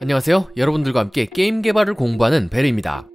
안녕하세요. 여러분들과 함께 게임 개발을 공부하는 베르입니다.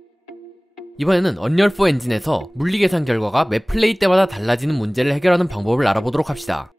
이번에는 언리얼4 엔진에서 물리 계산 결과가 매 플레이 때마다 달라지는 문제를 해결하는 방법을 알아보도록 합시다.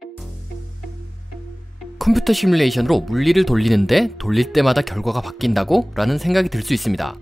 컴퓨터 시뮬레이션으로 물리를 돌리는데 돌릴 때마다 결과가 바뀐다고? 라는 생각이 들 수 있습니다.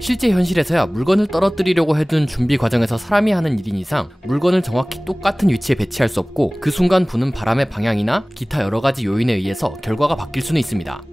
실제 현실에서야 물건을 떨어뜨리려고 해둔 준비 과정에서 사람이 하는 일인 이상 물건을 정확히 똑같은 위치에 배치할 수 없고 그 순간 부는 바람의 방향이나 기타 여러가지 요인에 의해서 결과가 바뀔 수는 있습니다.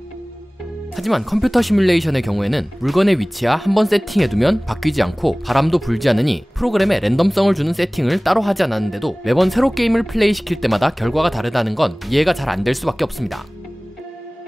하지만 컴퓨터 시뮬레이션의 경우에는 물건의 위치야 한번 세팅해두면 바뀌지 않고 바람도 불지 않으니 프로그램에 랜덤성을 주는 세팅을 따로 하지 않았는데도 매번 새로 게임을 플레이시킬 때마다 결과가 다르다는 건 이해가 잘 안 될 수밖에 없습니다.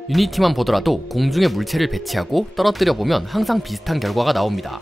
유니티만 보더라도 공중에 물체를 배치하고 떨어뜨려 보면 항상 비슷한 결과가 나옵니다.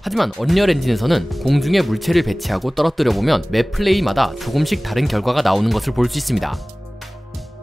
하지만 언리얼 엔진에서는 공중에 물체를 배치하고 떨어뜨려 보면 매 플레이마다 조금씩 다른 결과가 나오는 것을 볼 수 있습니다.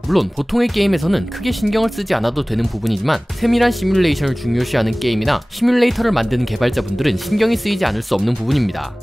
물론 보통의 게임에서는 크게 신경을 쓰지 않아도 되는 부분이지만 세밀한 시뮬레이션을 중요시하는 게임이나 시뮬레이터를 만드는 개발자분들은 신경이 쓰이지 않을 수 없는 부분입니다.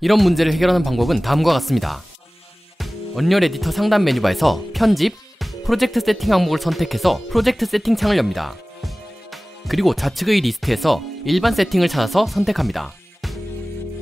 이런 문제를 해결하는 방법은 다음과 같습니다. 언리얼 에디터 상단 메뉴바에서 편집, 프로젝트 세팅 항목을 선택해서 프로젝트 세팅 창을 엽니다. 그리고 좌측의 리스트에서 일반 세팅을 찾아서 선택합니다.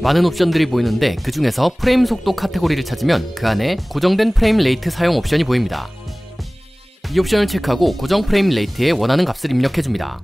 많은 옵션들이 보이는데 그 중에서 프레임 속도 카테고리를 찾으면 그 안에 고정된 frame rate 사용 옵션이 보입니다. 이 옵션을 체크하고 고정 frame rate에 원하는 값을 입력해줍니다.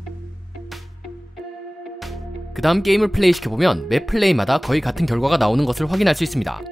그 다음 게임을 플레이시켜보면 매 플레이마다 거의 같은 결과가 나오는 것을 확인할 수 있습니다.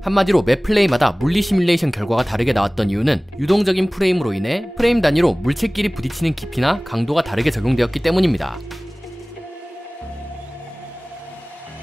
한마디로 매 플레이마다 물리 시뮬레이션 결과가 다르게 나왔던 이유는 유동적인 프레임으로 인해 프레임 단위로 물체끼리 부딪히는 깊이나 강도가 다르게 적용되었기 때문입니다.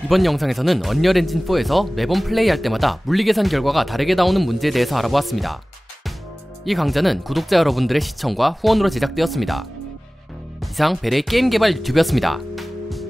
이번 영상에서는 언리얼 엔진 4에서 매번 플레이할 때마다 물리 계산 결과가 다르게 나오는 문제에 대해서 알아보았습니다. 이 강좌는 구독자 여러분들의 시청과 후원으로 제작되었습니다. 이상 베레의 게임 개발 유튜브였습니다.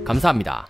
감사합니다.